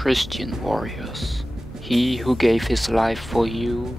Christian warriors, he who gave his life for you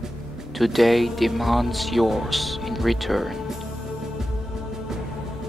today demands yours in return.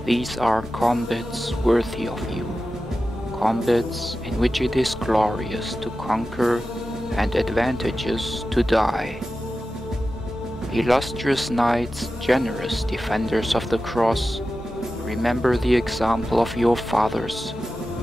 These are combats worthy of you, combats in which it is glorious to conquer and advantageous to die. Illustrious knights, generous defenders of the cross, remember the example of your fathers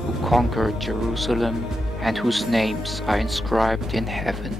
who conquered Jerusalem and whose names are inscribed in heaven.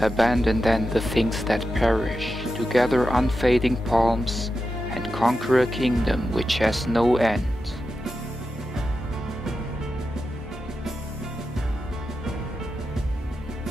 Abandon then the things that perish to gather unfading palms and conquer a kingdom which has no end.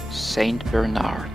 Saint Bernard